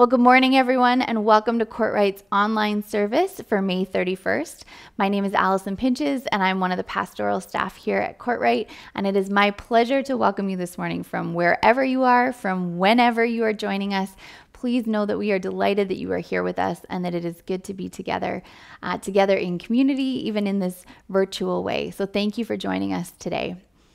Well, good morning, everyone, and welcome to Kortright's online service for May 31st. My name is Allison Pinches, and I'm one of the pastoral staff here at Kortright, and it is my pleasure to welcome you this morning from wherever you are, from whenever you are joining us. Please know that we are delighted that you are here with us and that it is good to be together, uh, together in community, even in this virtual way. So, thank you for joining us today.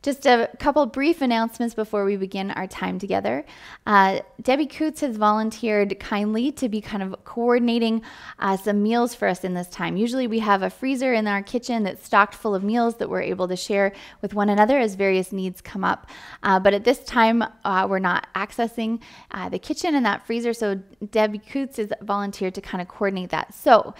Just a couple brief announcements before we begin our time together. Uh, Debbie Coots has volunteered kindly to be kind of coordinating uh, some meals for us in this time. Usually, we have a freezer in our kitchen that's stocked full of meals that we're able to share with one another as various needs come up. Uh, but at this time, uh, we're not accessing uh, the kitchen and that freezer, so Debbie Coots has volunteered to kind of coordinate that. So,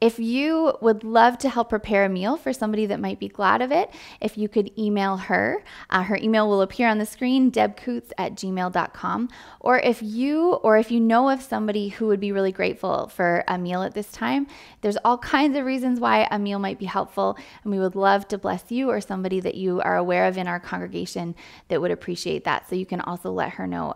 if you would love to help prepare a meal for somebody that might be glad of it, if you could email her uh, her email will appear on the screen, debcoots at gmail.com. Or if you or if you know of somebody who would be really grateful for a meal at this time, there's all kinds of reasons why a meal might be helpful. And we would love to bless you or somebody that you are aware of in our congregation that would appreciate that. So you can also let her know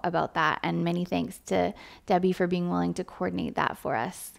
about that. And many thanks to Debbie for being willing to coordinate that for us.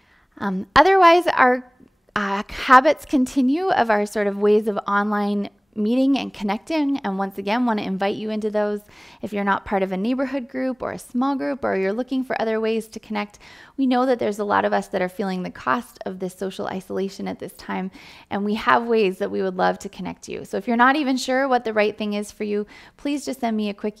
Um, otherwise, our uh, habits continue of our sort of ways of online meeting and connecting. And once again, want to invite you into those. If you're not part of a neighborhood group or a small group, or you're looking for other ways to connect, we know that there's a lot of us that are feeling the cost of this social isolation at this time. And we have ways that we would love to connect you. So if you're not even sure what the right thing is for you, please just send me a quick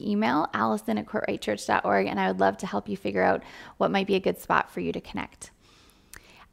email, allison at kortrightchurch.org, and I would love to help you figure out what might be a good spot for you to connect.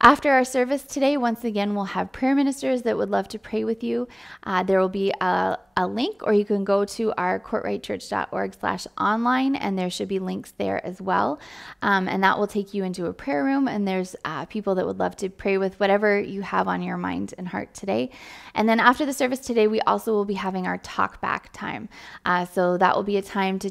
After our service today, once again, we'll have prayer ministers that would love to pray with you. Uh, there will be a, a, link, or you can go to our kortrightchurch.org slash online, and there should be links there as well. Um, and that will take you into a prayer room, and there's uh, people that would love to pray with whatever you have on your mind and heart today. And then after the service today, we also will be having our talk back time. Uh, so that will be a time to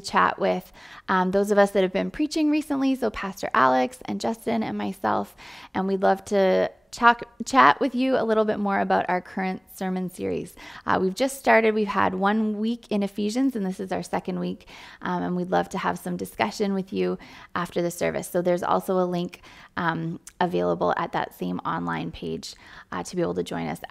chat with um, those of us that have been preaching recently, so Pastor Alex and Justin and myself, and we'd love to talk, chat with you a little bit more about our current sermon series. Uh, we've just started, we've had one week in Ephesians, and this is our second week, um, and we'd love to have some discussion with you after the service. So there's also a link um, available at that same online page uh, to be able to join us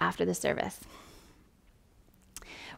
after the service.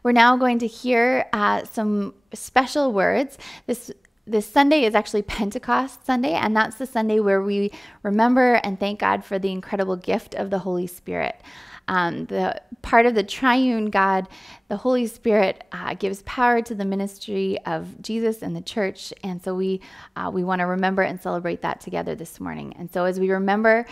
We're now going to hear uh, some special words. This this Sunday is actually Pentecost Sunday, and that's the Sunday where we remember and thank God for the incredible gift of the Holy Spirit. Um, the part of the triune God, the Holy Spirit uh, gives power to the ministry of Jesus and the church, and so we uh, we want to remember and celebrate that together this morning. And so as we remember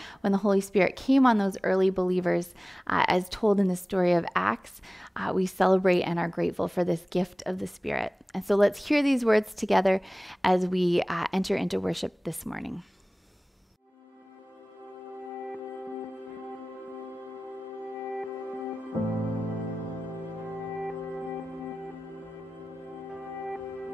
when the Holy Spirit came on those early believers, uh, as told in the story of Acts, uh, we celebrate and are grateful for this gift of the Spirit. And so let's hear these words together as we uh, enter into worship this morning.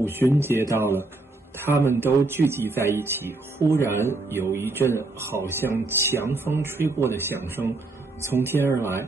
五旬节到了，他们都聚集在一起。忽然有一阵好像强风吹过的响声从天而来。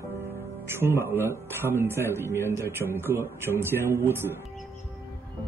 充满了他们在里面的整个整间屋子。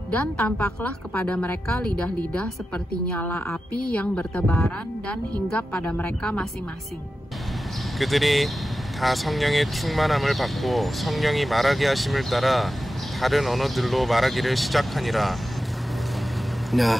Dan tampaklah kepada mereka lidah-lidah seperti nyala api yang bertebaran dan hinggap pada mereka masing-masing. 그들이 다 성령의 충만함을 받고 성령이 말하게 하심을 따라 다른 언어들로 말하기를 시작하니라. Na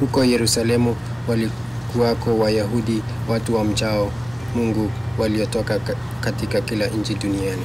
huko Yerusalemu walikuwako Wayahudi watu wamchao Mungu waliotoka katika kila nchi duniani.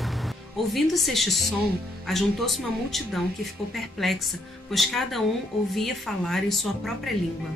Ouvindo-se este som, ajuntou-se uma multidão que ficou perplexa, pois cada um ouvia falar em sua própria língua.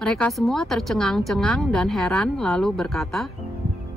Mereka semua tercengang-cengang dan heran lalu berkata,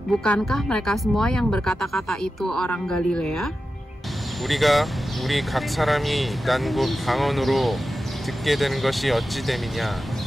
Bukankah mereka semua yang berkata-kata itu orang Galilea? 우리가 우리 각 사람이 난곳 방언으로 듣게 되는 것이 어찌 됨이냐?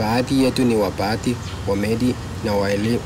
Baadhi yetu ni Wabati, Wamedi na wale,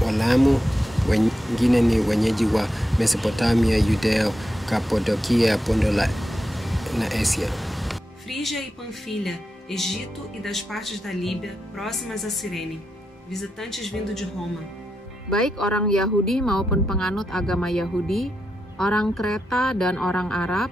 Walamu, wengine ni wenyeji wa Mesopotamia, Yudea, Kapadokia, Pondo la, na Asia. Frígia e Panfilha, Egito e das partes da Líbia próximas a Cirene, visitantes vindo de Roma. Baik orang Yahudi maupun penganut agama Yahudi, orang Kreta dan orang Arab,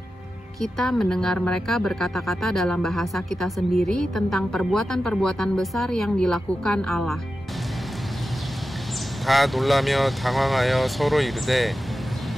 kita mendengar mereka berkata-kata dalam bahasa kita sendiri tentang perbuatan-perbuatan besar yang dilakukan Allah. 다 놀라며 당황하여 서로 이르되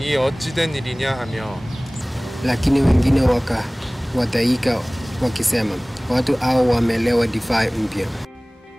이 어찌된 일이냐 하며 Lakini wengine waka wataika wakisema, watu hao wamelewa divai mpya.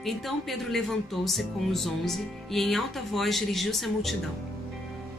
Então Pedro levantou-se com os onze e em alta voz dirigiu-se à multidão.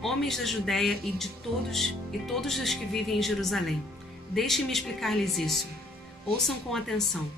Homens da Judéia e de todos e todos os que vivem em Jerusalém, deixem-me explicar-lhes isso. Ouçam com atenção.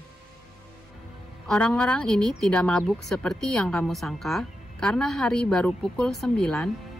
Orang-orang ini tidak mabuk seperti yang kamu sangka, karena hari baru pukul 9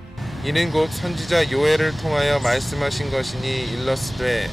이는 곧 선지자 요엘을 통하여 말씀하신 것이니 일렀으되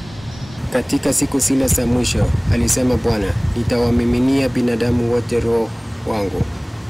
Katika siku zile za mwisho, alisema Bwana, nitawamiminia binadamu wote roho wangu.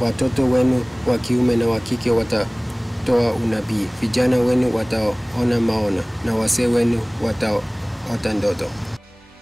Watoto wenu wa kiume na wa kike watatoa unabii, vijana wenu wataona maono, na wazee wenu wataota ndoto.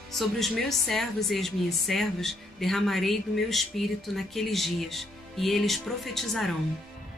Sobre os meus servos e as minhas servas derramarei do meu espírito naqueles dias, e eles profetizarão.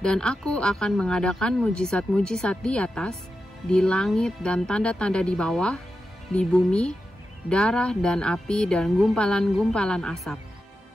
Dan aku akan mengadakan mujizat-mujizat di atas, di langit dan tanda-tanda di bawah, di bumi, darah dan api dan gumpalan-gumpalan asap.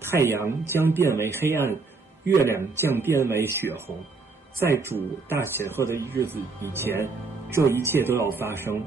太阳将变为黑暗，月亮将变为血红。 在主大显赫的日子以前，这一切都要发生。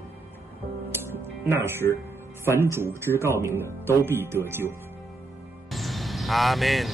那时，凡主之告明的都必得救。 아멘.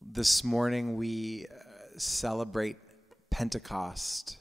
This morning we uh, celebrate Pentecost,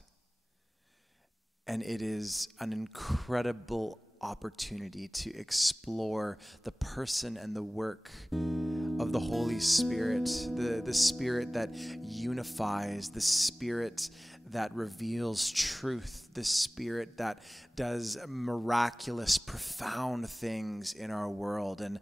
and it is an incredible opportunity to explore the person and the work of the Holy Spirit, the, the Spirit that unifies, the Spirit that reveals truth, the Spirit that does miraculous, profound things in our world. And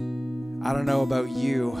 I don't know about you,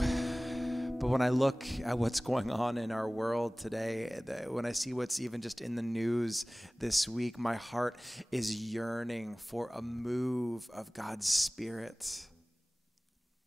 but when I look at what's going on in our world today, when I see what's even just in the news this week, my heart is yearning for a move of God's Spirit.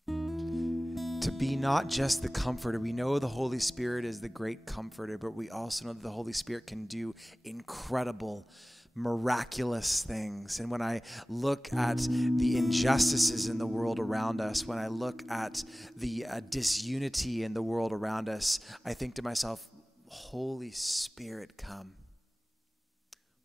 To be not just the comforter. We know the Holy Spirit is the great comforter, but we also know that the Holy Spirit can do incredible miraculous things. And when I look at the injustices in the world around us, when I look at the uh, disunity in the world around us, I think to myself, Holy Spirit, come.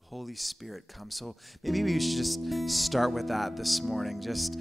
Holy Spirit, come. So maybe we should just start with that this morning. Just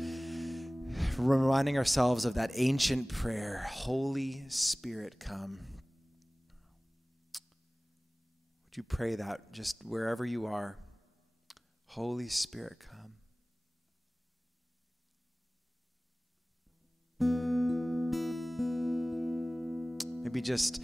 reminding ourselves of that ancient prayer Holy Spirit, come. You pray that just wherever you are? Holy Spirit, come. Maybe just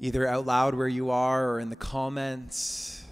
either out loud where you are or in the comments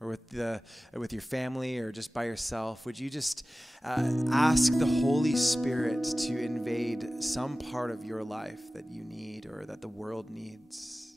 or with the with your family or just by yourself would you just uh, ask the holy spirit to invade some part of your life that you need or that the world needs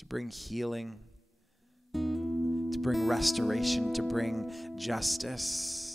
to bring healing to bring restoration to bring justice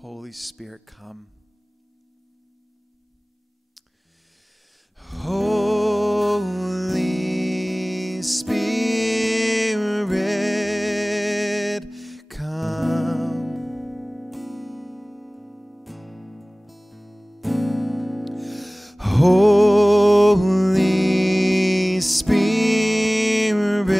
Holy Spirit, come. Holy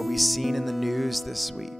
what we've seen in the news this week.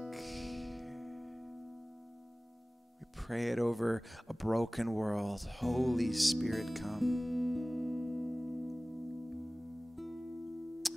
We pray it over a broken world. Holy Spirit, come.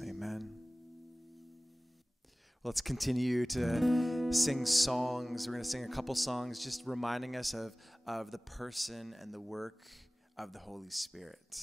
Amen. let's continue to sing songs. We're going to sing a couple songs just reminding us of, of the person and the work of the Holy Spirit.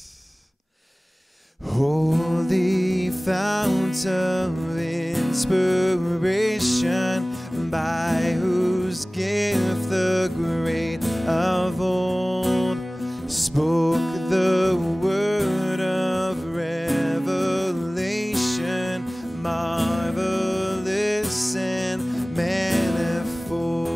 Holy fount of inspiration, by whose gift the great of old spoke the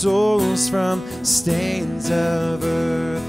souls from stains of earth.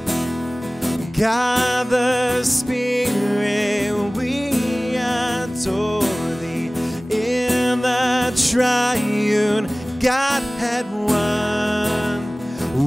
God the Spirit, we adore thee in the triune Godhead one,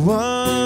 one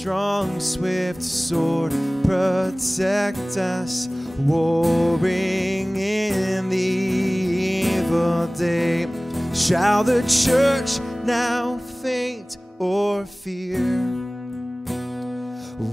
strong, swift sword protect us, warring in the evil day. Shall the church now faint or fear?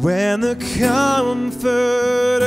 when the Comforter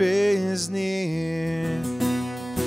is near.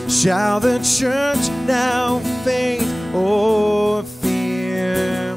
Shall the church now faint or fear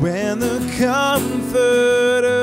when the Comforter is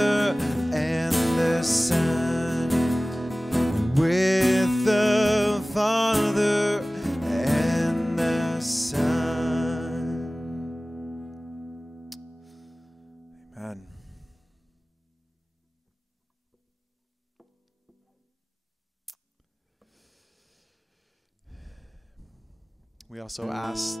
also ask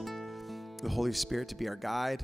the Holy Spirit to be our guide,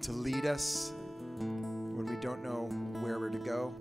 to lead us when we don't know where we're to go.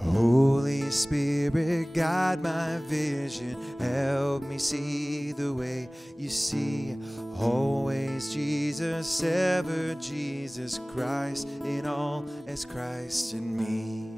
Holy Spirit, guide my vision. Help me see the way you see. Always Jesus, ever Jesus Christ, in all as Christ in me.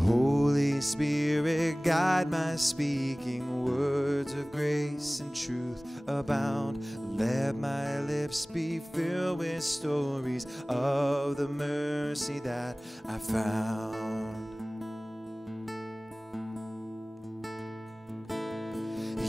Holy Spirit, guide my speaking, words of grace and truth abound. Let my lips be filled with stories of the mercy that I found.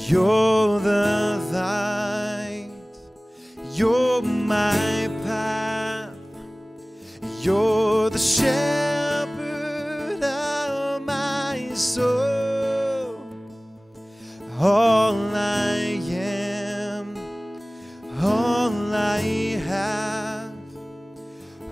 You're the light, you're my path, you're the shepherd All I am, all I have,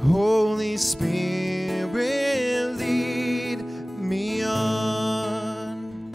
Holy Spirit, lead me on.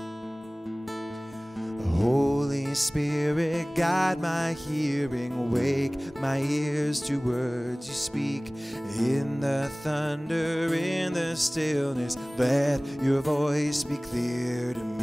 Holy Spirit, guide my hearing, wake my ears to words you speak. In the thunder, in the stillness, let your voice be clear to me.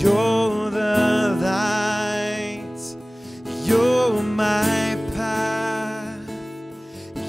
You're the light, you're my path,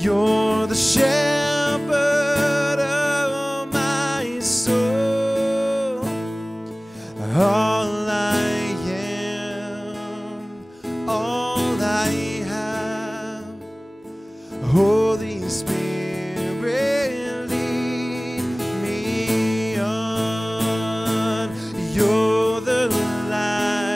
you're the shepherd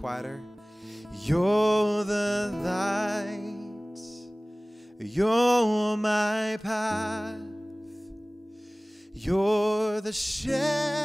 quieter. You're the light, you're my path, you're the shepherd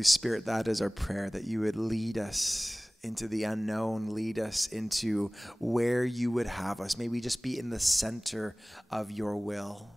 Holy Spirit, that is our prayer that you would lead us into the unknown, lead us into where you would have us. May we just be in the center of your will.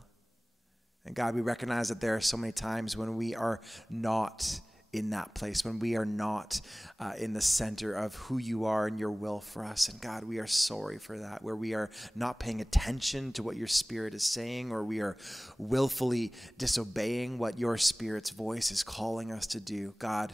And God, we recognize that there are so many times when we are not in that place, when we are not uh, in the center of who you are and your will for us. And God, we are sorry for that, where we are not paying attention to what your spirit is saying, or we are willfully disobeying what your spirit's voice is calling us to do. God,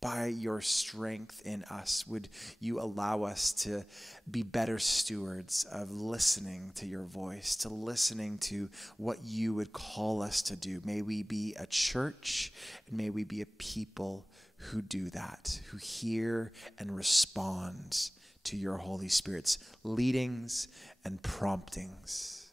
by your strength in us, would you allow us to be better stewards of listening to your voice, to listening to what you would call us to do? May we be a church and may we be a people who do that, who hear and respond to your Holy Spirit's leadings and promptings.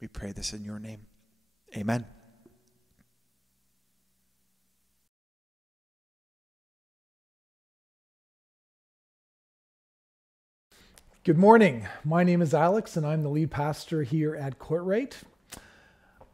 We pray this in your name. Amen. Good morning. My name is Alex, and I'm the lead pastor here at Kortright.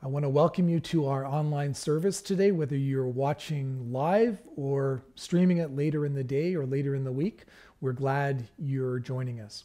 I want to welcome you to our online service today, whether you're watching live or streaming it later in the day or later in the week. We're glad you're joining us.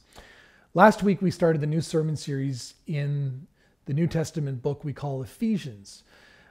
Last week, we started the new sermon series in the New Testament book we call Ephesians.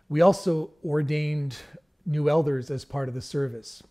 We also ordained new elders as part of the service.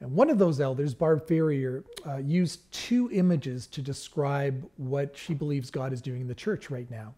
And one of those elders, Barb Ferrier, uh, used two images to describe what she believes God is doing in the church right now.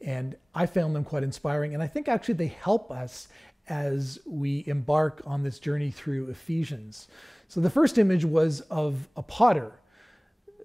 And I found them quite inspiring. And I think actually they help us as we embark on this journey through Ephesians. So the first image was of a potter,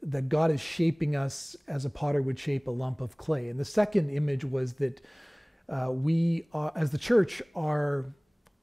that God is shaping us as a potter would shape a lump of clay. And the second image was that uh, we, uh, as the church, are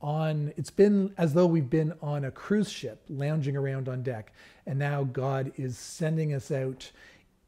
on it's been as though we've been on a cruise ship lounging around on deck and now god is sending us out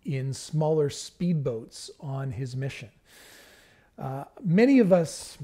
in smaller speedboats on his mission. Uh, many of us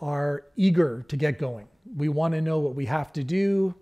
are eager to get going. We want to know what we have to do.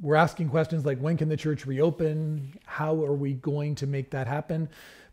We're asking questions like when can the church reopen? How are we going to make that happen?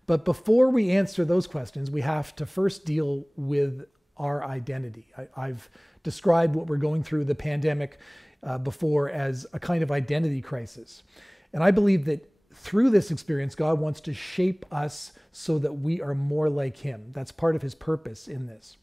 But before we answer those questions we have to first deal with our identity. I, i've described what we're going through the pandemic uh, before as a kind of identity crisis. And I believe that through this experience, God wants to shape us so that we are more like Him. That's part of His purpose in this.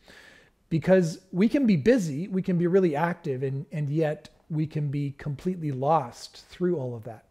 Because we can be busy, we can be really active, and, and yet we can be completely lost through all of that.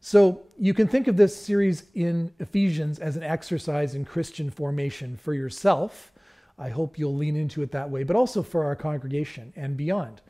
So you can think of this series in Ephesians as an exercise in Christian formation for yourself. I hope you'll lean into it that way, but also for our congregation and beyond.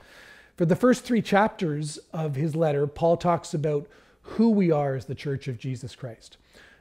For the first three chapters of his letter, Paul talks about who we are as the church of Jesus Christ.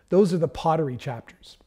Those are the pottery chapters.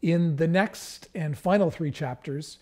In the next and final three chapters,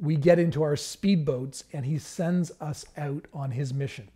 we get into our speedboats and he sends us out on his mission.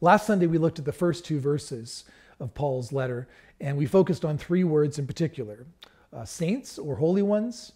Last Sunday, we looked at the first two verses of Paul's letter, and we focused on three words in particular uh, saints or holy ones,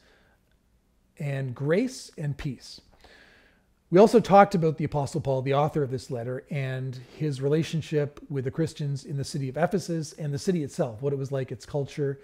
and grace and peace. We also talked about the Apostle Paul, the author of this letter, and his relationship with the Christians in the city of Ephesus and the city itself, what it was like, its culture.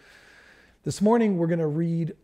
This morning, we're going to read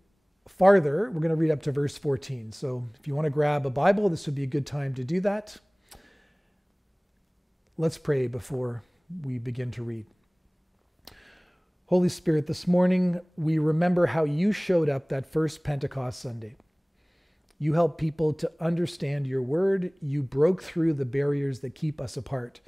farther. We're going to read up to verse 14. So if you want to grab a Bible, this would be a good time to do that. Let's pray before we begin to read. Holy Spirit, this morning we remember how you showed up that first Pentecost Sunday. You help people to understand your word. You broke through the barriers that keep us apart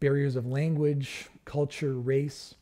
barriers of language, culture, race.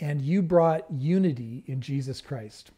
And you brought unity in Jesus Christ.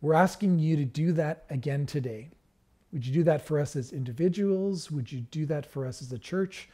We're asking you to do that again today. Would you do that for us as individuals? Would you do that for us as a church?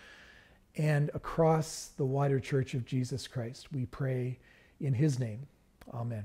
and across the wider church of Jesus Christ. We pray in his name. Amen.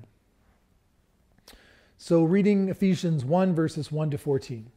So, reading Ephesians 1, verses 1 to 14.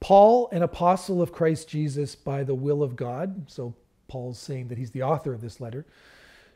Paul, an apostle of Christ Jesus by the will of God, so Paul's saying that he's the author of this letter,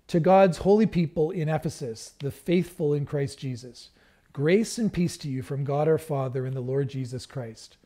to God's holy people in Ephesus, the faithful in Christ Jesus. Grace and peace to you from God our Father and the Lord Jesus Christ.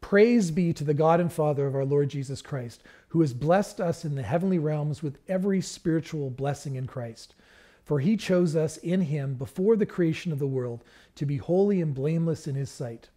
Praise be to the God and Father of our Lord Jesus Christ, who has blessed us in the heavenly realms with every spiritual blessing in Christ. For he chose us in him before the creation of the world to be holy and blameless in his sight.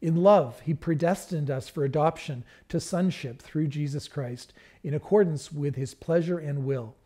In love, he predestined us for adoption to sonship through Jesus Christ, in accordance with his pleasure and will,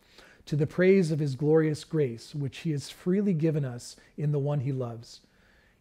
to the praise of his glorious grace, which he has freely given us in the one he loves.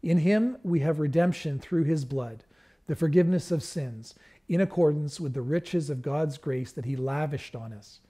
In him we have redemption through his blood the forgiveness of sins, in accordance with the riches of God's grace that He lavished on us.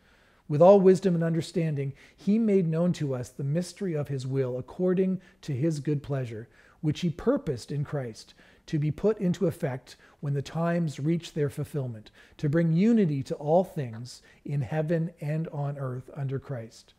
With all wisdom and understanding, He made known to us the mystery of His will according to His good pleasure, which He purposed in Christ to be put into effect when the times reach their fulfillment, to bring unity to all things in heaven and on earth under Christ.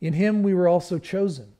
In Him we were also chosen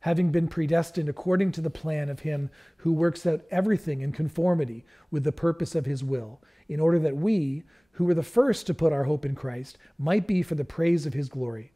having been predestined according to the plan of him who works out everything in conformity with the purpose of his will, in order that we, who were the first to put our hope in Christ, might be for the praise of his glory.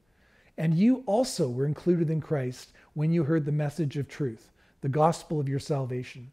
And you also were included in Christ when you heard the message of truth, the gospel of your salvation.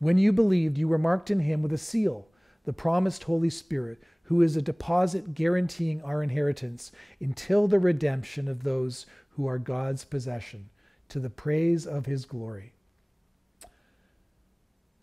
When you believed, you were marked in him with a seal, the promised Holy Spirit, who is a deposit guaranteeing our inheritance until the redemption of those who are God's possession to the praise of his glory.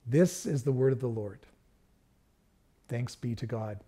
This is the word of the Lord. Thanks be to God.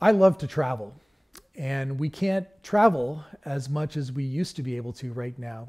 I love to travel, and we can't travel as much as we used to be able to right now.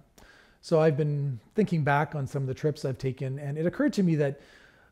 So I've been thinking back on some of the trips I've taken, and it occurred to me that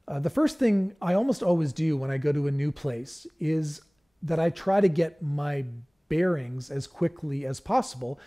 uh, the first thing I almost always do when I go to a new place is that I try to get my bearings as quickly as possible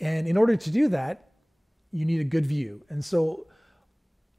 and in order to do that, you need a good view. And so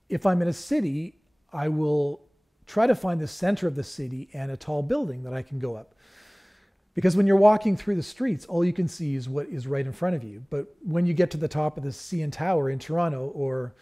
if I'm in a city, I will try to find the center of the city and a tall building that I can go up. Because when you're walking through the streets, all you can see is what is right in front of you. But when you get to the top of the CN Tower in Toronto, or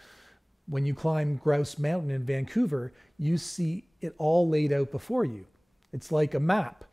when you climb Grouse Mountain in Vancouver, you see it all laid out before you. It's like a map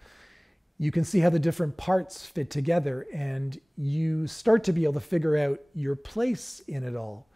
you can see how the different parts fit together and you start to be able to figure out your place in it all.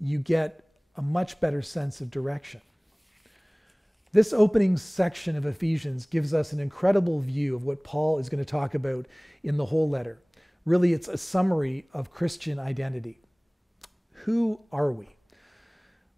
You get a much better sense of direction. This opening section of Ephesians gives us an incredible view of what Paul is going to talk about in the whole letter. Really, it's a summary of Christian identity. Who are we?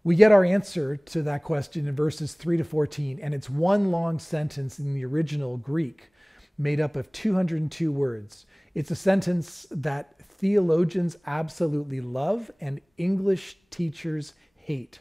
We get our answer to that question in verses 3 to 14, and it's one long sentence in the original Greek made up of 202 words. It's a sentence that theologians absolutely love and English teachers hate.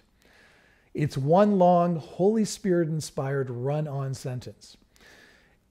It's one long, Holy Spirit inspired run on sentence.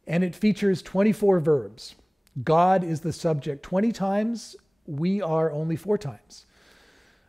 And it features 24 verbs. God is the subject 20 times, we are only four times.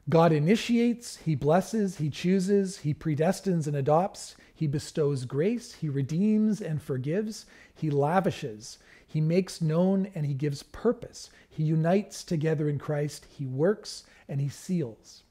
God initiates, He blesses, He chooses, He predestines and adopts, He bestows grace, He redeems and forgives, He lavishes, He makes known and He gives purpose, He unites together in Christ, He works and He seals.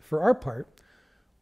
For our part,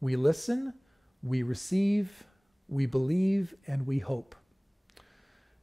we listen, we receive, we believe, and we hope.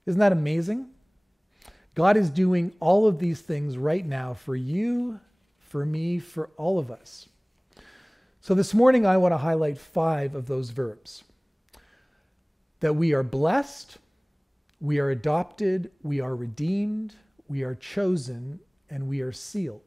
Isn't that amazing? God is doing all of these things right now for you, for me, for all of us. So this morning, I want to highlight five of those verbs that we are blessed, we are adopted, we are redeemed, we are chosen, and we are sealed.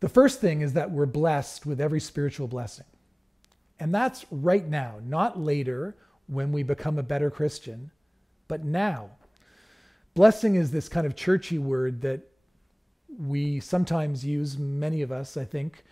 The first thing is that we're blessed with every spiritual blessing. And that's right now, not later when we become a better Christian, but now. Blessing is this kind of churchy word that we sometimes use, many of us, I think,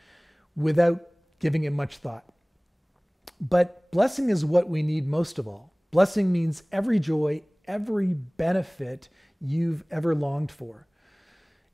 without giving it much thought. But blessing is what we need most of all. Blessing means every joy, every benefit you've ever longed for,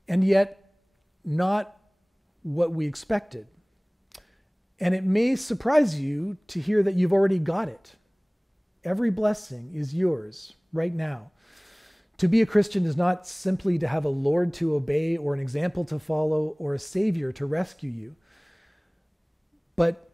and yet not what we expected. And it may surprise you to hear that you've already got it. Every blessing is yours right now. To be a Christian is not simply to have a Lord to obey or an example to follow or a Savior to rescue you, but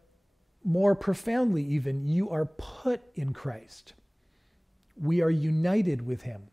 more profoundly, even, you are put in Christ. We are united with Him.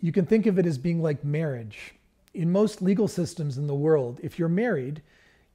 You can think of it as being like marriage. In most legal systems in the world, if you're married,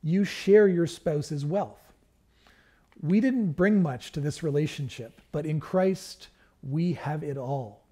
you share your spouse's wealth. We didn't bring much to this relationship, but in Christ, we have it all.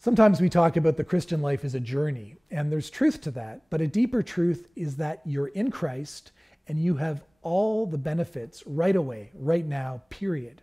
Sometimes we talk about the Christian life as a journey, and there's truth to that, but a deeper truth is that you're in Christ and you have all the benefits right away, right now, period.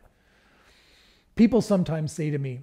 People sometimes say to me,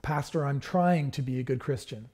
Pastor, I'm trying to be a good Christian.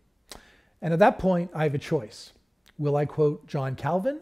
And at that point, I have a choice. Will I quote John Calvin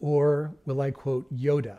or will I quote Yoda?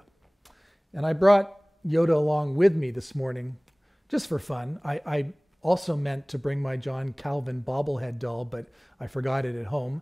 And I brought Yoda along with me this morning just for fun. I, I also meant to bring my John Calvin bobblehead doll, but I forgot it at home,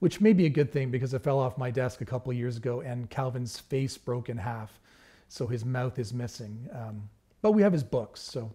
which may be a good thing because it fell off my desk a couple years ago and Calvin's face broke in half. So his mouth is missing. Um, but we have his books. So,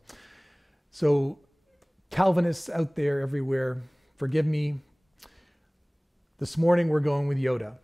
so Calvinists out there everywhere, forgive me. This morning we're going with Yoda.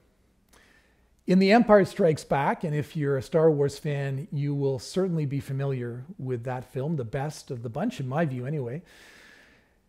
In The Empire Strikes Back, and if you're a Star Wars fan, you will certainly be familiar with that film, the best of the bunch, in my view, anyway.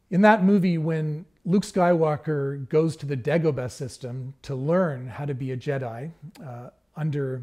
In that movie, when Luke Skywalker goes to the Dagobah system to learn how to be a Jedi uh, under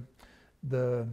the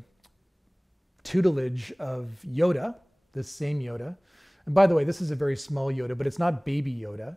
tutelage of Yoda, this same Yoda. And by the way, this is a very small Yoda, but it's not baby Yoda.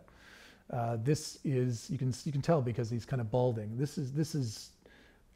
Uh, this is you can you can tell because he's kind of balding. This is this is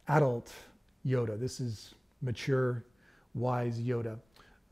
adult Yoda. This is mature, wise Yoda.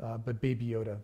Uh, but baby Yoda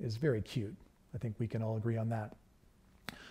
is very cute. I think we can all agree on that.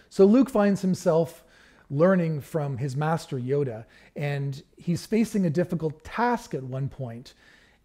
So Luke finds himself learning from his master Yoda, and he's facing a difficult task at one point,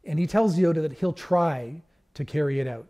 and he tells Yoda that he'll try to carry it out.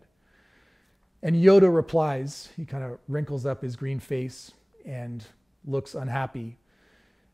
And Yoda replies, he kind of wrinkles up his green face, and looks unhappy.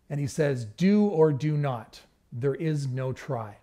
And he says, Do or do not. There is no try.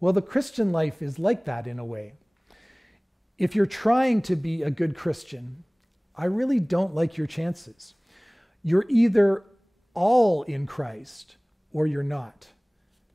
Well, the Christian life is like that in a way. If you're trying to be a good Christian, I really don't like your chances. You're either all in Christ or you're not.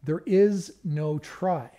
There is no try.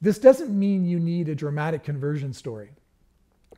This doesn't mean you need a dramatic conversion story.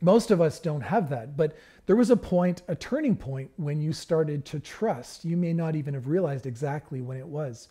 Most of us don't have that, but there was a point, a turning point, when you started to trust. You may not even have realized exactly when it was.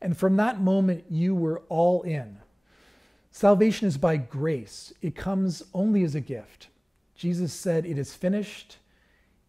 And from that moment, you were all in. Salvation is by grace, it comes only as a gift. Jesus said, It is finished.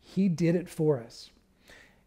He did it for us.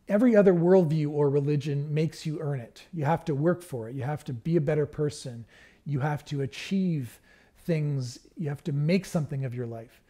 Every other worldview or religion makes you earn it. You have to work for it. You have to be a better person. You have to achieve things. You have to make something of your life.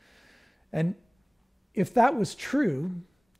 And if that was true,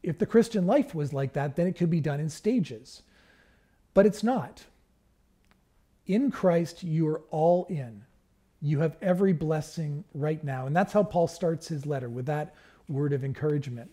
if the Christian life was like that, then it could be done in stages. But it's not. In Christ, you are all in. You have every blessing right now. And that's how Paul starts his letter with that word of encouragement.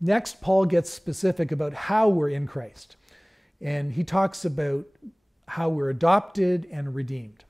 Next, Paul gets specific about how we're in Christ. And he talks about how we're adopted and redeemed.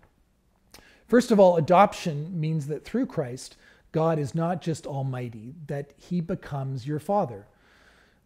First of all, adoption means that through Christ, God is not just almighty, that he becomes your father.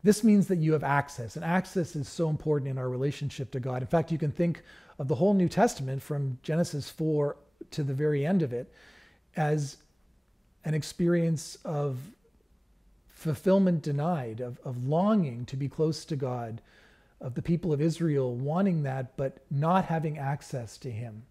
This means that you have access, and access is so important in our relationship to God. In fact, you can think of the whole New Testament from Genesis 4 to the very end of it as an experience of fulfillment denied, of, of longing to be close to God, of the people of Israel wanting that but not having access to Him.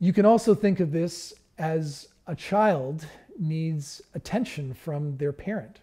You can also think of this as a child needs attention from their parent.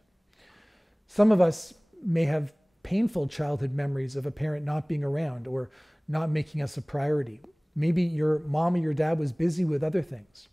Some of us may have painful childhood memories of a parent not being around or not making us a priority. Maybe your mom or your dad was busy with other things.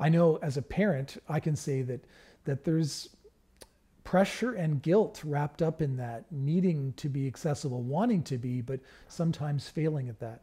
I know as a parent, I can say that, that there's pressure and guilt wrapped up in that, needing to be accessible, wanting to be, but sometimes failing at that.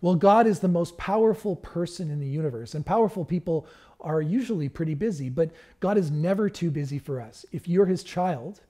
Well, God is the most powerful person in the universe, and powerful people are usually pretty busy, but God is never too busy for us. If you're his child,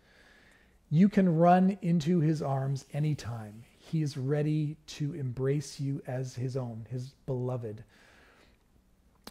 you can run into his arms anytime. He is ready to embrace you as his own, his beloved.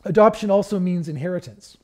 Adoption also means inheritance.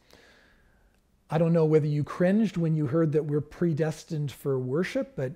I don't know whether you cringed when you heard that we're predestined for worship, but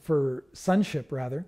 for sonship rather.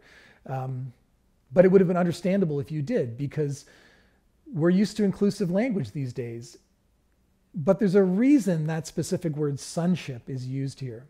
Um, but it would have been understandable if you did, because we're used to inclusive language these days. But there's a reason that specific word sonship is used here.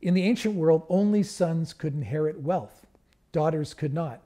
In the ancient world, only sons could inherit wealth, daughters could not.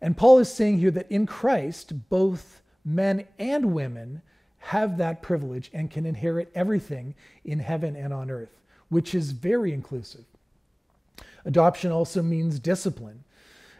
And Paul is saying here that in Christ, both men and women have that privilege and can inherit everything in heaven and on earth, which is very inclusive. Adoption also means discipline,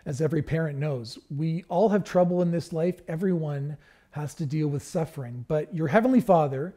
as every parent knows. We all have trouble in this life, everyone has to deal with suffering, but your Heavenly Father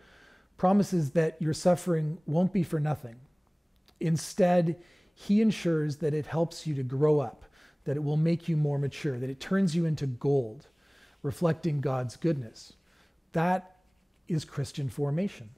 promises that your suffering won't be for nothing. Instead, He ensures that it helps you to grow up, that it will make you more mature, that it turns you into gold, reflecting God's goodness. That is Christian formation.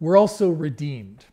We're also redeemed.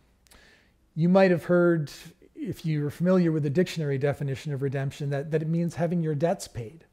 You might have heard, if you're familiar with the dictionary definition of redemption, that, that it means having your debts paid.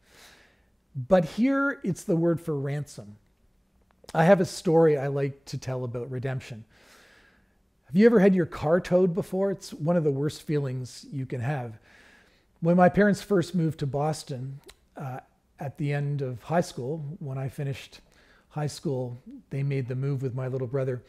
But here it's the word for ransom. I have a story I like to tell about redemption. Have you ever had your car towed before? It's one of the worst feelings you can have. When my parents first moved to Boston uh, at the end of high school, when I finished high school, they made the move with my little brother.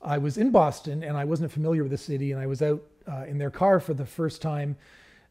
I was in Boston and I wasn't familiar with the city, and I was out uh, in their car for the first time,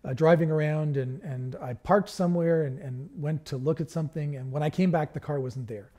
uh, driving around, and, and I parked somewhere and, and went to look at something. And when I came back, the car wasn't there.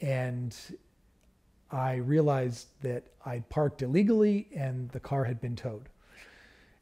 And I realized that I'd parked illegally and the car had been towed.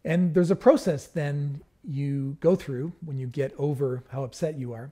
And there's a process then you go through when you get over how upset you are.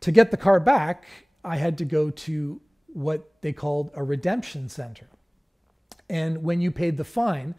To get the car back, I had to go to what they called a redemption center. And when you paid the fine,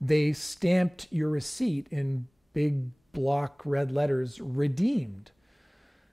they stamped your receipt in big block red letters, redeemed.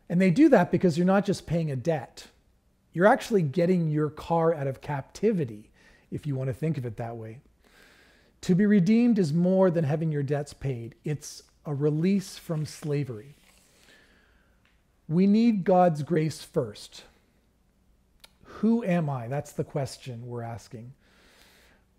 And they do that because you're not just paying a debt, you're actually getting your car out of captivity, if you want to think of it that way. To be redeemed is more than having your debts paid, it's a release from slavery. We need God's grace first who am I? That's the question we're asking.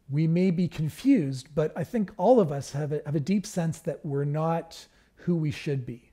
We may be confused, but I think all of us have a, have a deep sense that we're not who we should be.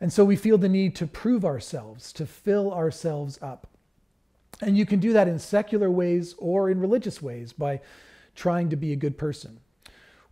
And so we feel the need to prove ourselves, to fill ourselves up. And you can do that in secular ways or in religious ways by trying to be a good person.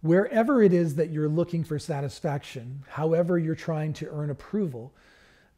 Wherever it is that you're looking for satisfaction, however you're trying to earn approval,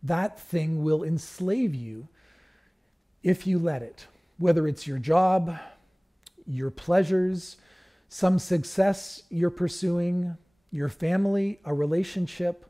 that thing will enslave you if you let it, whether it's your job, your pleasures, some success you're pursuing, your family, a relationship,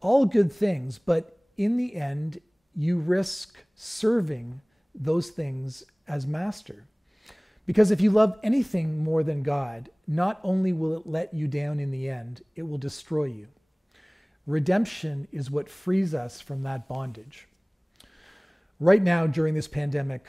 all good things, but in the end, you risk serving those things as master. Because if you love anything more than God, not only will it let you down in the end, it will destroy you. Redemption is what frees us from that bondage. Right now, during this pandemic,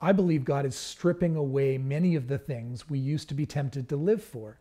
I believe God is stripping away many of the things we used to be tempted to live for.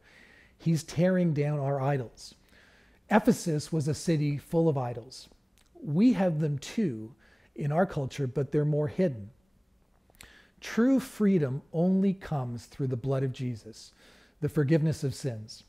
He's tearing down our idols. Ephesus was a city full of idols. We have them too in our culture, but they're more hidden. True freedom only comes through the blood of Jesus, the forgiveness of sins.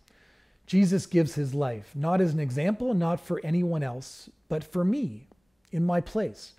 Jesus gives his life, not as an example, not for anyone else, but for me, in my place.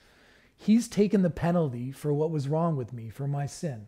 He's taken the penalty for what was wrong with me, for my sin.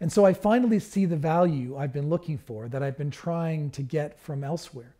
And so I finally see the value I've been looking for, that I've been trying to get from elsewhere.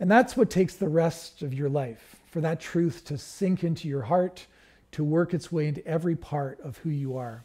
And that's what takes the rest of your life for that truth to sink into your heart, to work its way into every part of who you are.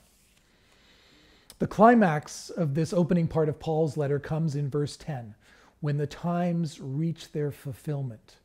The climax of this opening part of Paul's letter comes in verse 10 when the times reach their fulfillment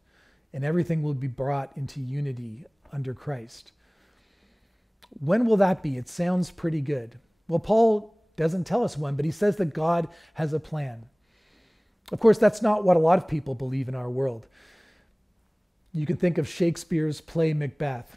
and everything will be brought into unity under Christ. When will that be? It sounds pretty good. Well, Paul doesn't tell us when, but he says that God has a plan. Of course, that's not what a lot of people believe in our world. You can think of Shakespeare's play Macbeth.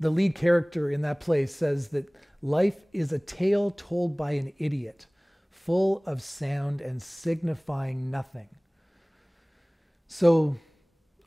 The lead character in that play says that life is a tale told by an idiot full of sound and signifying nothing. So,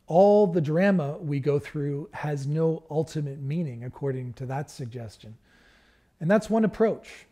all the drama we go through has no ultimate meaning, according to that suggestion. And that's one approach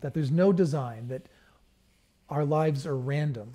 that there's no design, that our lives are random.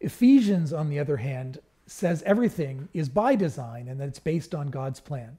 Ephesians, on the other hand, says everything is by design and that it's based on God's plan.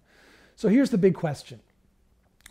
So here's the big question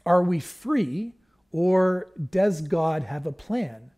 Are we free or does God have a plan?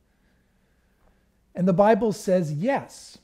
And the Bible says yes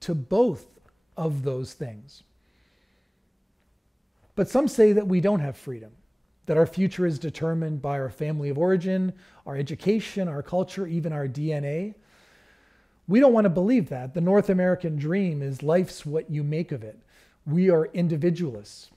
to both of those things. But some say that we don't have freedom, that our future is determined by our family of origin, our education, our culture, even our DNA. We don't want to believe that. The North American dream is life's what you make of it. We are individualists,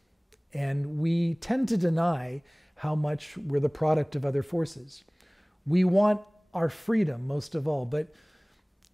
and we tend to deny how much we're the product of other forces. We want our freedom most of all, but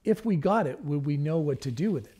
if we got it, would we know what to do with it?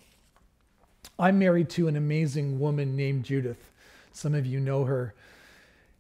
I'm married to an amazing woman named Judith. Some of you know her.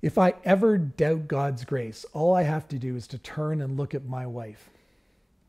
If I ever doubt God's grace, all I have to do is to turn and look at my wife.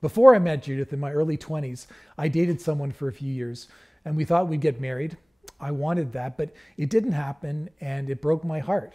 Before I met Judith in my early 20s, I dated someone for a few years and we thought we'd get married. I wanted that, but it didn't happen and it broke my heart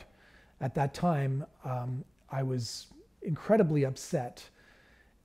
at that time, um, I was incredibly upset.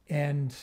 And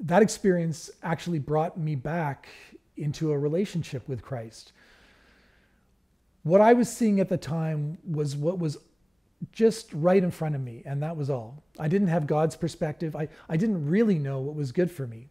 that experience actually brought me back into a relationship with Christ. What I was seeing at the time was what was just right in front of me, and that was all. I didn't have God's perspective. I, I didn't really know what was good for me.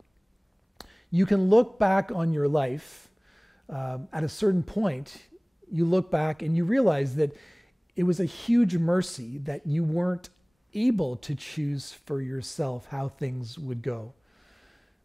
You can look back on your life uh, at a certain point, you look back and you realize that it was a huge mercy that you weren't able to choose for yourself how things would go.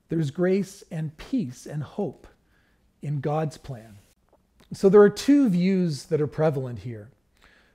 There's grace and peace and hope in God's plan. So there are two views that are prevalent here.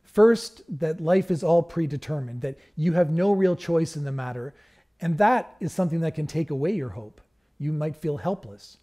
First, that life is all predetermined, that you have no real choice in the matter, and that is something that can take away your hope. You might feel helpless.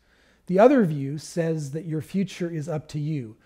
The other view says that your future is up to you,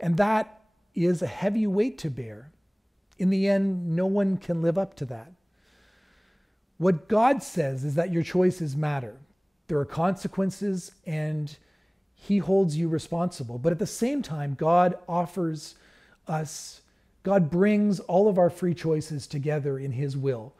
and that is a heavy weight to bear. In the end, no one can live up to that. What God says is that your choices matter. There are consequences and He holds you responsible. But at the same time, God offers us, God brings all of our free choices together in His will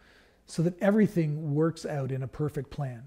so that everything works out in a perfect plan.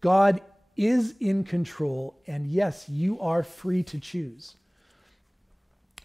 God is in control, and yes, you are free to choose.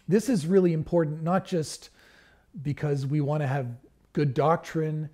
This is really important, not just because we want to have good doctrine,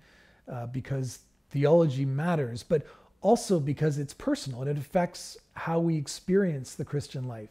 uh, because theology matters, but also because it's personal and it affects how we experience the Christian life.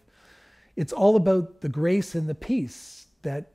It's all about the grace and the peace that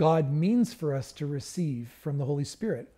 God means for us to receive from the Holy Spirit.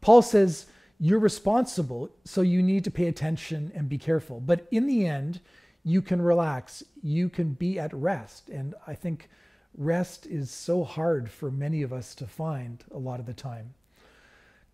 Paul says, You're responsible, so you need to pay attention and be careful. But in the end, you can relax, you can be at rest. And I think rest is so hard for many of us to find a lot of the time.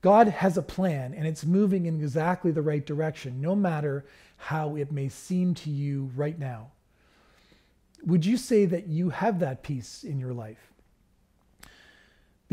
God has a plan and it's moving in exactly the right direction, no matter how it may seem to you right now. Would you say that you have that peace in your life?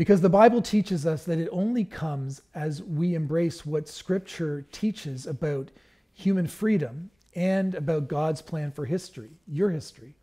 Because the Bible teaches us that it only comes as we embrace what Scripture teaches about human freedom and about God's plan for history, your history.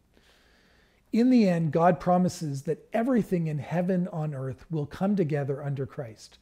In the end, God promises that everything in heaven on earth will come together under Christ.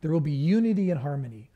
There will be unity and harmony.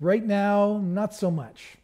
Right now, not so much.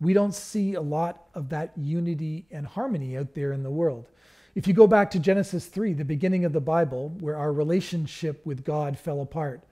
We don't see a lot of that unity and harmony out there in the world. If you go back to Genesis 3, the beginning of the Bible, where our relationship with God fell apart,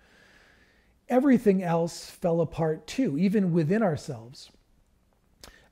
everything else fell apart too, even within ourselves.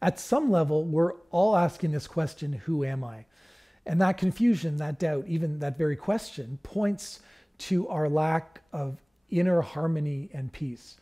At some level, we're all asking this question Who am I? And that confusion, that doubt, even that very question points to our lack of inner harmony and peace.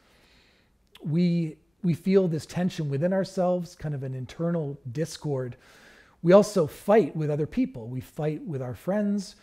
We, we feel this tension within ourselves, kind of an internal discord. We also fight with other people. We fight with our friends.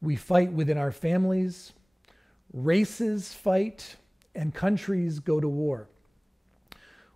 We fight within our families. Races fight, and countries go to war.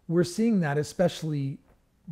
We're seeing that, especially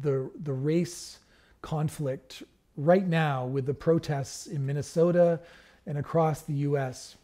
the, the race conflict right now with the protests in Minnesota and across the US.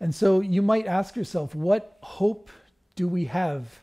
And so you might ask yourself, what hope do we have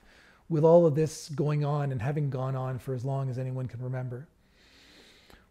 with all of this going on and having gone on for as long as anyone can remember?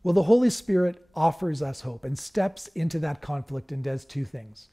Well, the Holy Spirit offers us hope and steps into that conflict and does two things.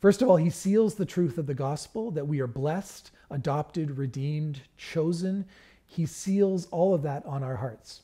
First of all, he seals the truth of the gospel that we are blessed, adopted, redeemed, chosen. He seals all of that on our hearts.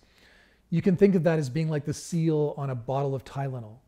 You can think of that as being like the seal on a bottle of Tylenol.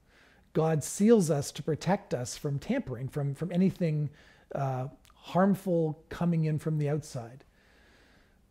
God seals us to protect us from tampering, from, from anything uh, harmful coming in from the outside.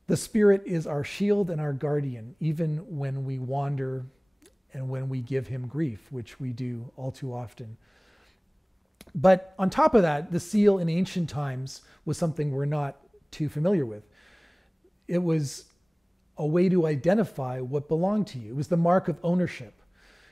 The Spirit is our shield and our guardian, even when we wander and when we give Him grief, which we do all too often. But on top of that, the seal in ancient times was something we're not too familiar with. It was a way to identify what belonged to you. It was the mark of ownership.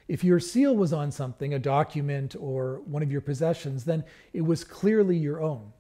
If your seal was on something, a document or one of your possessions, then it was clearly your own.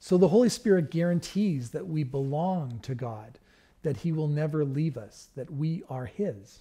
So the Holy Spirit guarantees that we belong to God, that He will never leave us, that we are His.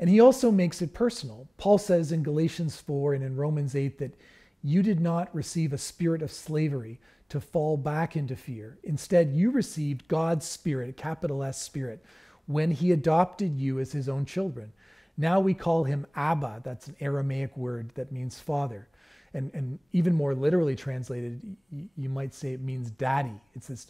And He also makes it personal. Paul says in Galatians 4 and in Romans 8 that you did not receive a spirit of slavery to fall back into fear. Instead, you received God's Spirit, capital S Spirit, when He adopted you as His own children. Now we call Him Abba. That's an Aramaic word that means father. And, and even more literally translated, you might say it means daddy. It's this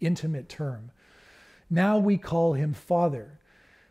intimate term. Now we call Him Father,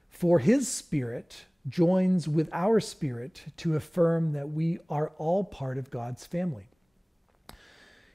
for His Spirit joins with our spirit to affirm that we are all part of God's family.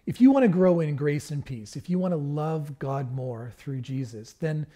If you want to grow in grace and peace, if you want to love God more through Jesus, then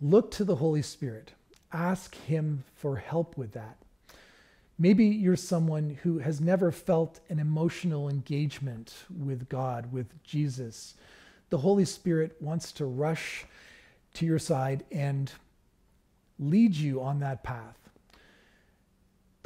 look to the Holy Spirit. Ask Him for help with that. Maybe you're someone who has never felt an emotional engagement with God, with Jesus. The Holy Spirit wants to rush to your side and lead you on that path.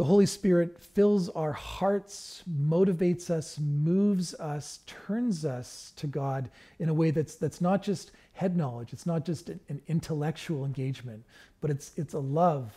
The Holy Spirit fills our hearts, motivates us, moves us, turns us to God in a way that's, that's not just head knowledge, it's not just an, intellectual engagement, but it's, it's a love,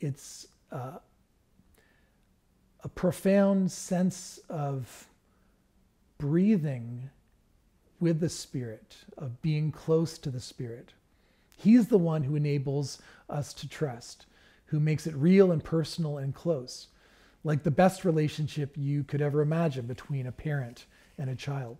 it's uh, a profound sense of breathing with the Spirit, of being close to the Spirit. He's the one who enables us to trust who makes it real and personal and close, like the best relationship you could ever imagine between a parent and a child.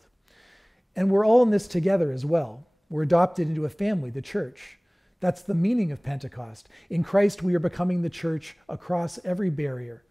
And we're all in this together as well. We're adopted into a family, the church. That's the meaning of Pentecost. In Christ, we are becoming the church across every barrier.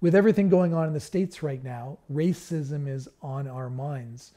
With everything going on in the States right now, racism is on our minds.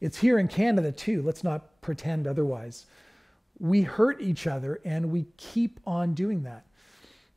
It's here in Canada too. Let's not pretend otherwise. We hurt each other and we keep on doing that.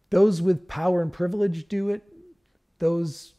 Those with power and privilege do it. Those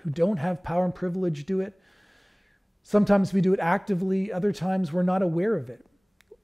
who don't have power and privilege do it. Sometimes we do it actively, other times we're not aware of it.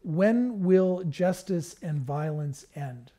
When will justice and violence end?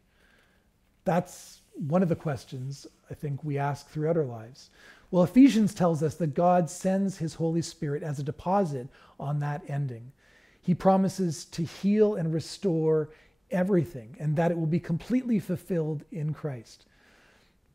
That's one of the questions I think we ask throughout our lives. Well, Ephesians tells us that God sends his Holy Spirit as a deposit on that ending. He promises to heal and restore everything and that it will be completely fulfilled in Christ.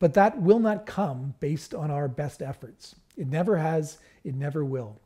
But that will not come based on our best efforts. It never has, it never will.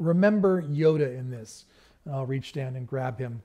Remember Yoda in this. I'll reach down and grab him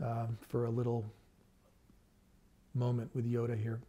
uh, for a little moment with Yoda here.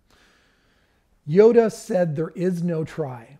Yoda said, There is no try.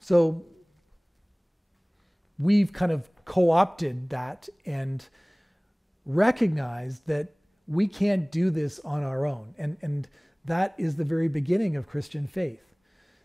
So we've kind of co opted that and recognized that we can't do this on our own. And, and that is the very beginning of Christian faith.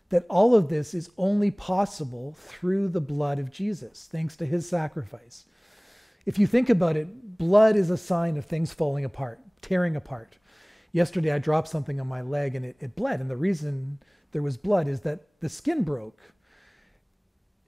That all of this is only possible through the blood of Jesus, thanks to his sacrifice. If you think about it, blood is a sign of things falling apart, tearing apart. Yesterday, I dropped something on my leg and it, it bled. And the reason there was blood is that the skin broke,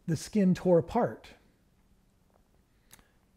the skin tore apart.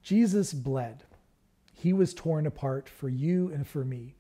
Jesus bled. He was torn apart for you and for me.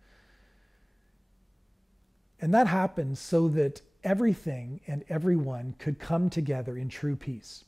And that happened so that everything and everyone could come together in true peace.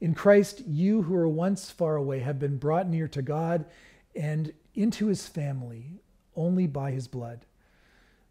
In Christ, you who were once far away have been brought near to God and into his family only by his blood.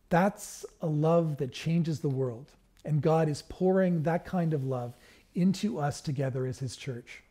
That's a love that changes the world. And God is pouring that kind of love into us together as his church.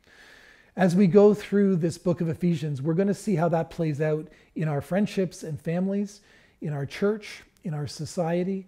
As we go through this book of Ephesians, we're going to see how that plays out in our friendships and families, in our church, in our society.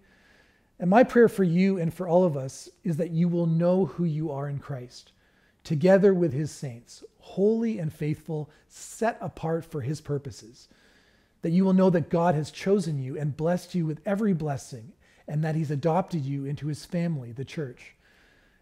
And my prayer for you and for all of us is that you will know who you are in Christ, together with his saints, holy and faithful, set apart for his purposes. That you will know that God has chosen you and blessed you with every blessing, and that he's adopted you into his family, the church.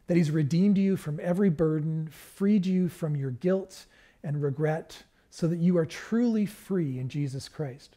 That he's redeemed you from every burden, freed you from your guilt and regret, so that you are truly free in Jesus Christ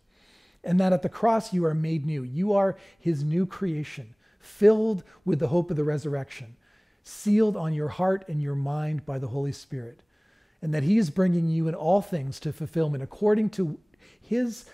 and that at the cross you are made new. You are his new creation, filled with the hope of the resurrection, sealed on your heart and your mind by the Holy Spirit, and that he is bringing you in all things to fulfillment according to his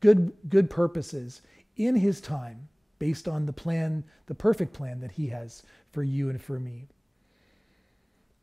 good, good purposes in his time, based on the plan, the perfect plan that he has for you and for me.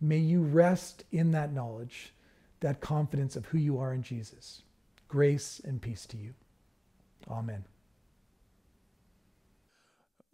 May you rest in that knowledge, that confidence of who you are in Jesus. Grace and peace to you. Amen.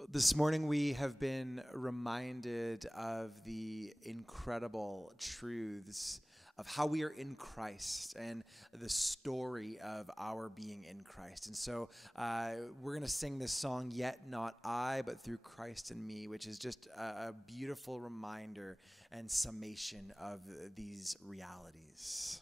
This morning, we have been reminded of the incredible truths of how we are in Christ and the story of our being in Christ. And so uh, we're going to sing this song, Yet Not I, but Through Christ in Me, which is just a, a beautiful reminder and summation of these realities.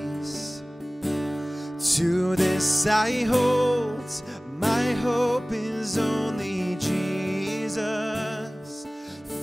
To this I hold, my hope is only Jesus.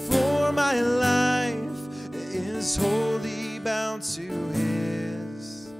For my life is wholly bound to His.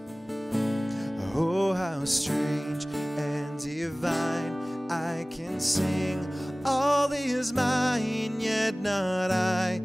Oh, how strange and divine I can sing. All is mine, yet not I,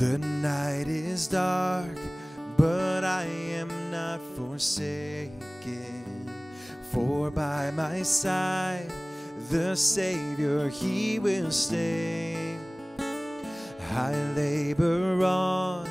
The night is dark, but I am not forsaken. For by my side, the Savior, He will stay. I labor on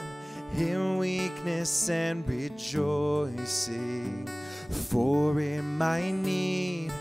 in weakness and rejoicing, for in my need,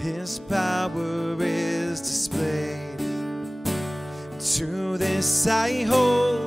His power is displayed. To this I hold,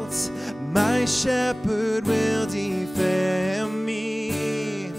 my shepherd will defend me.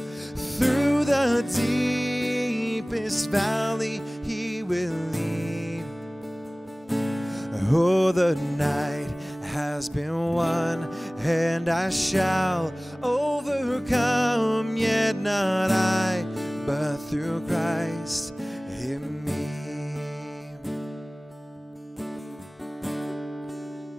Through the deepest valley, he will lead. Oh, the night has been won, and I shall overcome, yet not I, but through Christ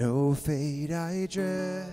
No fate I dread,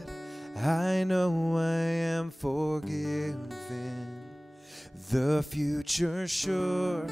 I know I am forgiven. The future sure,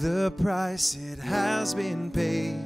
the price it has been paid.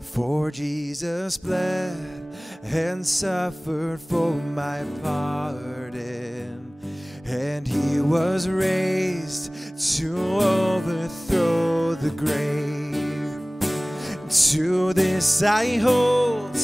For Jesus bled and suffered for my pardon, and he was raised to overthrow the grave. To this I hold,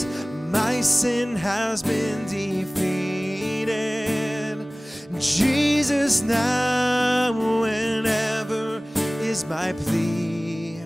my sin has been defeated. Jesus, now and ever is my plea.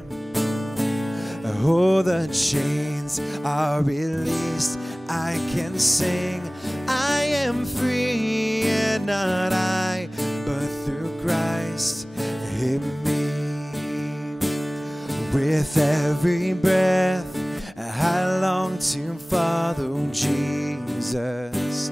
Oh, the chains are released. I can sing. I am free, and not I, but through Christ me. With every breath, I long to follow Jesus,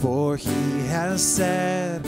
for he has said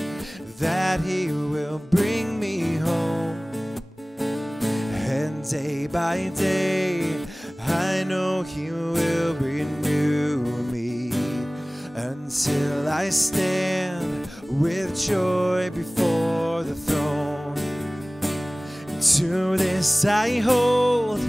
that he will bring me home. And day by day, I know he will renew me until I stand with joy To this I hold,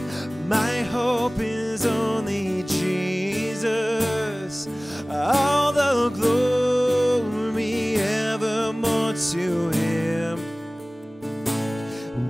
my hope is only Jesus. All the glory evermore to him.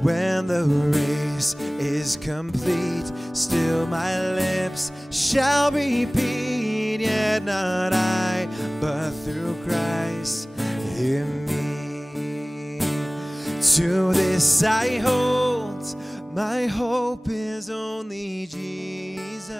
When the race is complete, still my lips shall repeat, yet not I, but through Christ in. To this I hold, my hope is only Jesus.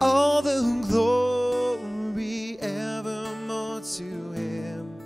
All the glory evermore to him.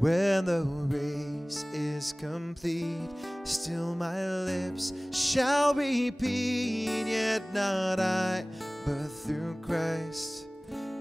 When the race is complete, still my lips shall repeat, yet not I, but through Christ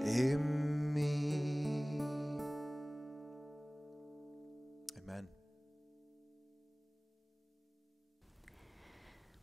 in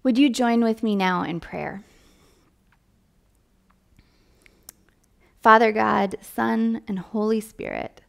Would you join with me now in prayer? Father God, Son, and Holy Spirit,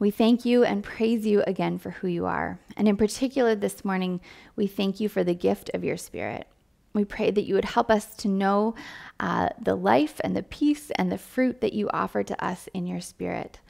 we thank you and praise you again for who you are. And in particular, this morning, we thank you for the gift of your Spirit. We pray that you would help us to know uh, the life and the peace and the fruit that you offer to us in your Spirit.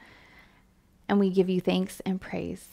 And we give you thanks and praise.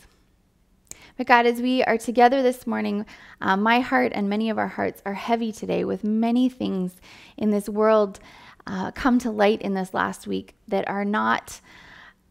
But God, as we are together this morning, uh, my heart and many of our hearts are heavy today with many things in this world uh, come to light in this last week that are not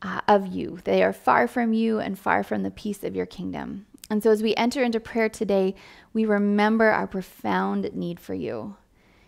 uh, of you. They are far from you and far from the peace of your kingdom. And so, as we enter into prayer today, we remember our profound need for you.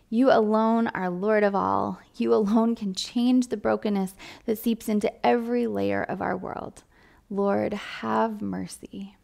You alone are Lord of all. You alone can change the brokenness that seeps into every layer of our world. Lord, have mercy.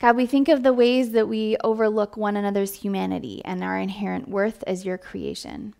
God, we think of the ways that we overlook one another's humanity and our inherent worth as your creation.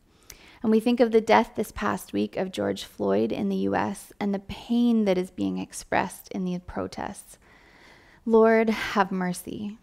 And we think of the death this past week of George Floyd in the US and the pain that is being expressed in the protests. Lord, have mercy.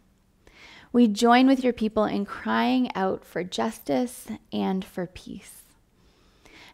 We join with your people in crying out for justice and for peace.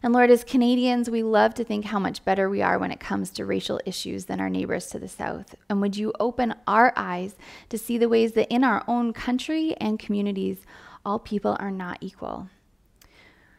And Lord, as Canadians, we love to think how much better we are when it comes to racial issues than our neighbors to the south. And would you open our eyes to see the ways that in our own country and communities, all people are not equal?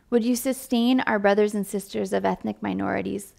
Would you sustain our brothers and sisters of ethnic minorities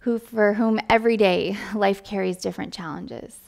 who, for whom every day life carries different challenges?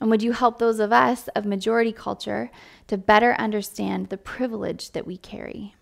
And would you help those of us of majority culture to better understand the privilege that we carry?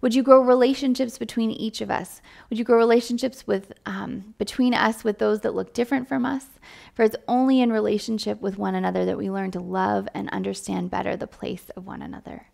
Would you grow relationships between each of us? Would you grow relationships with um, between us with those that look different from us? For it's only in relationship with one another that we learn to love and understand better the place of one another.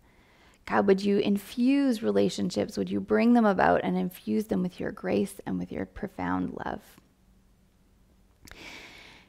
God, would you infuse relationships? Would you bring them about and infuse them with your grace and with your profound love?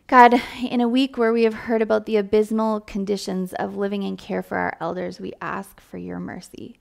God, in a week where we have heard about the abysmal conditions of living in care for our elders, we ask for your mercy.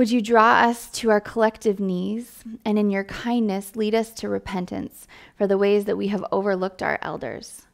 Would you draw us to our collective knees and in your kindness lead us to repentance for the ways that we have overlooked our elders,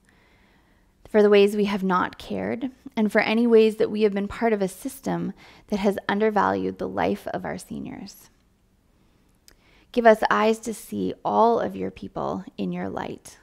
for the ways we have not cared, and for any ways that we have been part of a system that has undervalued the life of our seniors? Give us eyes to see all of your people in your light.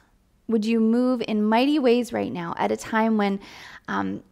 Would you move in mighty ways right now at a time when um,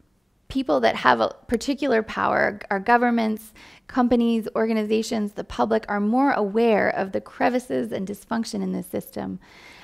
people that have a particular power, our governments, companies, organizations, the public, are more aware of the crevices and dysfunction in this system?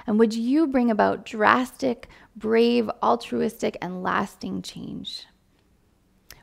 And would you bring about drastic, brave, altruistic, and lasting change?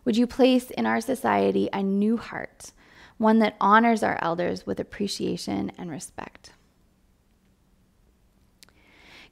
Would you place in our society a new heart, one that honors our elders with appreciation and respect?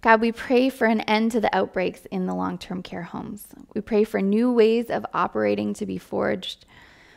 God, we pray for an end to the outbreaks in the long term care homes. We pray for new ways of operating to be forged.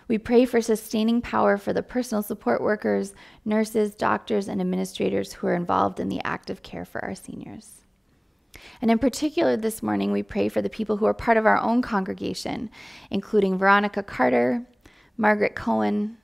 We pray for sustaining power for the personal support workers, nurses, doctors, and administrators who are involved in the active care for our seniors. And in particular, this morning, we pray for the people who are part of our own congregation, including Veronica Carter, Margaret Cohen,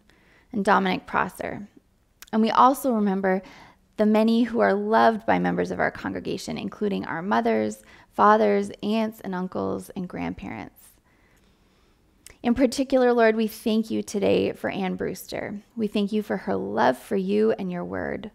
and Dominic Prosser. And we also remember the many who are loved by members of our congregation, including our mothers, fathers, aunts, and uncles, and grandparents. In particular, Lord, we thank you today for Ann Brewster. We thank you for her love for you and your word.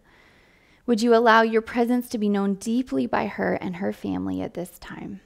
Would you allow your presence to be known deeply by her and her family at this time?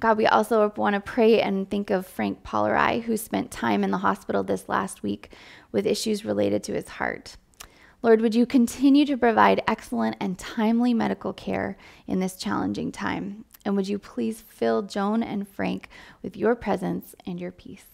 God, we also want to pray and think of Frank Pollerai, who spent time in the hospital this last week with issues related to his heart. Lord, would you continue to provide excellent and timely medical care in this challenging time? And would you please fill Joan and Frank with your presence and your peace?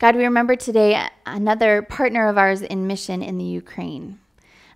God, we remember today another partner of ours in mission in the Ukraine.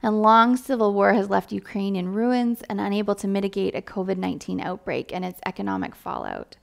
A long civil war has left Ukraine in ruins and unable to mitigate a COVID 19 outbreak and its economic fallout.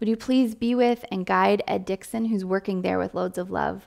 Would you please be with and guide Ed Dixon, who's working there with loads of love,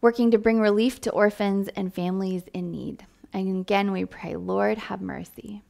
working to bring relief to orphans and families in need. And again, we pray, Lord, have mercy.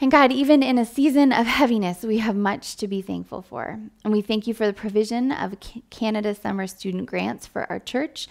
And God, even in a season of heaviness, we have much to be thankful for. And we thank you for the provision of Canada Summer Student Grants for our church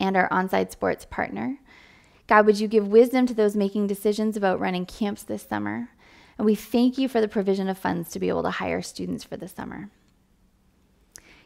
and our onside sports partner. God, would you give wisdom to those making decisions about running camps this summer? And we thank you for the provision of funds to be able to hire students for the summer.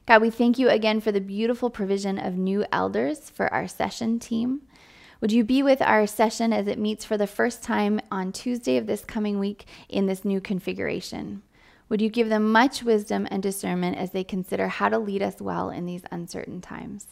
God, we thank you again for the beautiful provision of new elders for our session team. Would you be with our session as it meets for the first time on Tuesday of this coming week in this new configuration? Would you give them much wisdom and discernment as they consider how to lead us well in these uncertain times?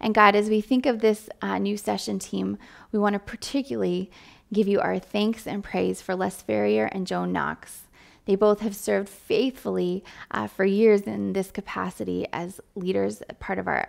And God, as we think of this uh, new session team, we want to particularly give you our thanks and praise for Les Ferrier and Joan Knox. They both have served faithfully uh, for years in this capacity as leaders, part of our,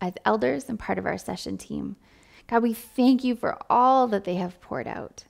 as elders, and part of our session team. God, we thank you for all that they have poured out.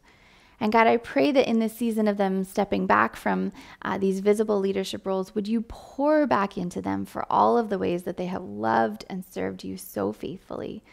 And God, I pray that in this season of them stepping back from uh, these visible leadership roles, would you pour back into them for all of the ways that they have loved and served you so faithfully?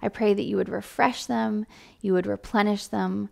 I pray that you would refresh them, you would replenish them,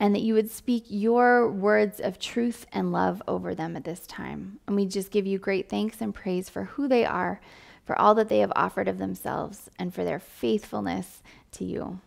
and that you would speak your words of truth and love over them at this time. And we just give you great thanks and praise for who they are, for all that they have offered of themselves, and for their faithfulness to you.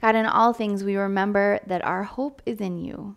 God, in all things, we remember that our hope is in you.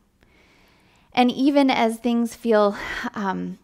And even as things feel um,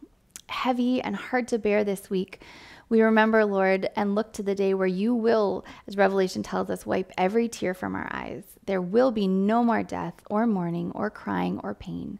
heavy and hard to bear this week, we remember, Lord, and look to the day where you will, as Revelation tells us, wipe every tear from our eyes. There will be no more death, or mourning, or crying, or pain,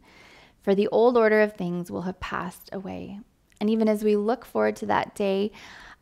for the old order of things will have passed away. And even as we look forward to that day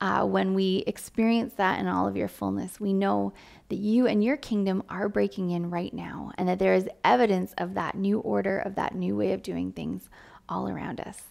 uh, when we experience that in all of your fullness, we know that you and your kingdom are breaking in right now, and that there is evidence of that new order, of that new way of doing things all around us.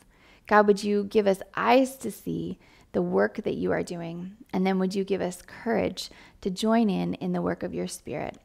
God, would you give us eyes to see? The work that you are doing. And then would you give us courage to join in in the work of your Spirit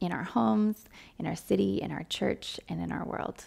in our homes, in our city, in our church, and in our world.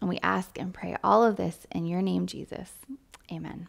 And we ask and pray all of this in your name, Jesus. Amen.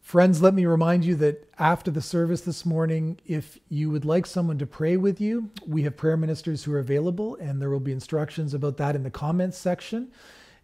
Friends, let me remind you that after the service this morning, if you would like someone to pray with you, we have prayer ministers who are available, and there will be instructions about that in the comments section.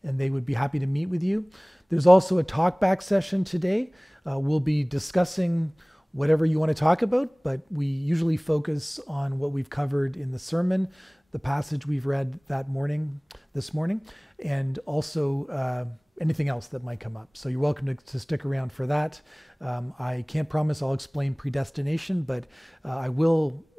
and they would be happy to meet with you. There's also a talkback session today. Uh, we'll be discussing whatever you want to talk about, but we usually focus on what we've covered in the sermon, the passage we've read that morning, this morning, and also uh, anything else that might come up. So you're welcome to, to stick around for that. Um, I can't promise I'll explain predestination, but uh, I will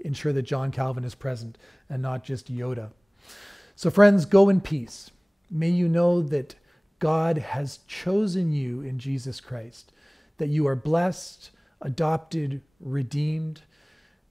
ensure that John Calvin is present and not just Yoda. So, friends, go in peace. May you know that God has chosen you in Jesus Christ, that you are blessed, adopted, redeemed,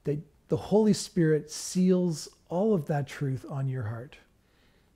that the Holy Spirit seals all of that truth on your heart.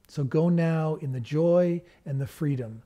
So go now in the joy and the freedom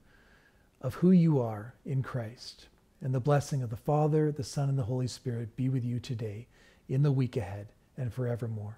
of who you are in Christ. And the blessing of the Father, the Son, and the Holy Spirit be with you today, in the week ahead, and forevermore.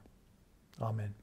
Amen.